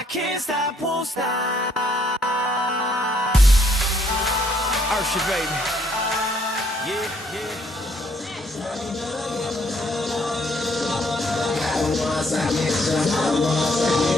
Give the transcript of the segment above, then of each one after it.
I can't stop, won't stop. Baby. Yeah, yeah.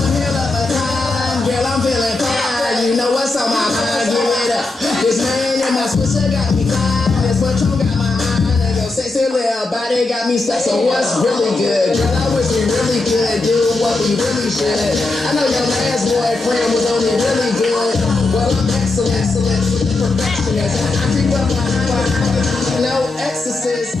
Feeling fine. You know what's on my mind, give it up. This man in my switcher got me fine. This Patron got my mind. And your sexy little body got me stuck. So what's really good? Girl, I wish we really could do what we really should. I know your last boyfriend was only really good. Well, I'm excellent, excellent, perfectionist. I creep up behind, behind, know, exorcist.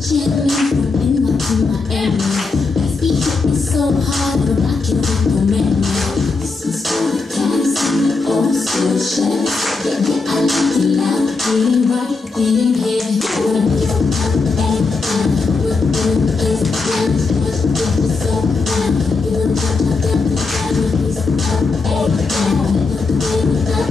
So hard, but I can't This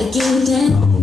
again.